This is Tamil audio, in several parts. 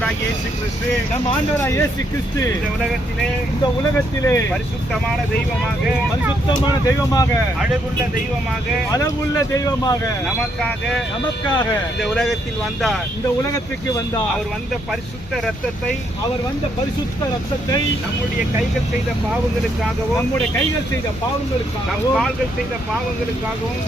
ஆண்டவராகிய இயேசு கிறிஸ்து நம் ஆண்டவராய் இயேசு கிறிஸ்து இந்த உலகத்திலே இந்த உலகத்திலே பரிசுத்தமான தெய்வமாக பரிசுத்தமான தெய்வமாக அழகுள்ள தெய்வமாக அளவுள்ள தெய்வமாக நமக்காக நமக்காக இந்த உலகத்தில் வந்தார். இந்த உலகத்துக்கு வந்தார். அவர் வந்த பரிசுத்த ரத்தத்தை அவர் வந்த பரிசுத்த ரத்தத்தை நம்முடைய கைகள் செய்த பாவங்களுக்காகவும் நம்முடைய கைகள் செய்த பாவங்களுக்காகவும் கால்கள் செய்த பாவங்களுக்காகவும்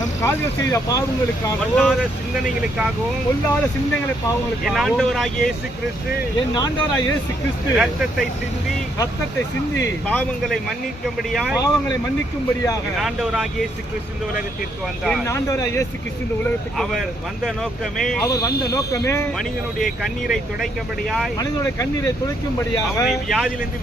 நம் கால்கள் செய்த பாவங்களுக்காகவும் சிந்தனைகளுக்காகவும் பொல்லாத சிந்தனைகளை என் பாவங்களுக்காகவும் ஆண்டவராகிய இயேசு கிறிஸ்து என் ஆண்டவராய் இயேசு கிறிஸ்து. ரத்தத்தை சிந்தி. ரத்தத்தை சிந்தி. பாவங்களை மன்னிக்கும்படியாய் பாவங்களை மன்னிக்கும்படியாக என் ஆண்டவராகிய இயேசு கிறிஸ்து இந்த உலகத்திற்கு என் வந்தார் ஆண்டவராய் இயேசு கிறிஸ்து இந்த உலகத்துக்கு அவர் வந்த நோக்கமே அவர் வந்த நோக்கமே மனிதனுடைய கண்ணீரை துடைக்கும்படியாய் மனிதனுடைய கண்ணீரை துடைக்கும்படியாக அவனை வியாதியிலிருந்து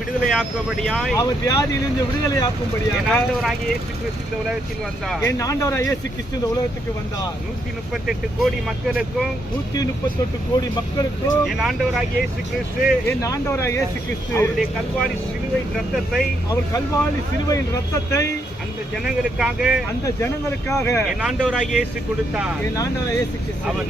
விடுதலையாக்கும்படியாய் அவர் வியாதியிலிருந்து என் விடுதலையாக்கும்படியாக ஆண்டவராகிய இயேசு கிறிஸ்து இந்த உலகத்தில் வந்தார். என் ஆண்டவராய் இயேசு கிறிஸ்து இந்த உலகத்துக்கு வந்தார். நூத்தி முப்பத்தெட்டு கோடி மக்களுக்கும் நூத்தி முப்பத்தெட்டு கோடி மக்களுக்கும் என் ஆண்டவராகிய இயேசு கிறிஸ்து என் ஆண்டவராய் இயேசு கிறிஸ்து. அவருடைய கல்வாரி சிலுவையின் ரத்தத்தை அவர் கல்வாரி சிலுவையின் ரத்தத்தை அந்த ஜனங்களுக்காக அந்த ஜனங்களுக்காக என் ஆண்டவராகிய இயேசு கொடுத்தார். என் ஆண்டவராய் இயேசு கிறிஸ்து. அவர்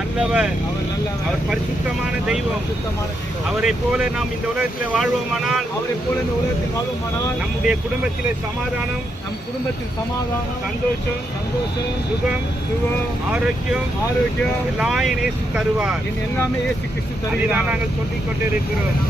நல்லவர். அவர் நல்லவர். அவர் பரிசுத்தமான தெய்வம். சுத்தமான. அவரை போல நாம் இந்த உலகத்தில் வாழ்வோமானால் அவரை போல இந்த உலகத்தில் வாழுமானால் நம்முடைய குடும்பத்திலே சமாதானம் நம் குடும்பத்தில் சமாதானம் சந்தோஷம் சந்தோஷம் சுகம் சுகம். ஆரோக்கியம் ஆரோக்கியம். எல்லாம் நேசி தருவார். எல்லாமே இயேசு கிறிஸ்து தருகிறார். நாங்கள் சொல்லிக் கொண்டிருக்கிறோம்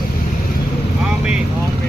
ஆமென். ஆமென்.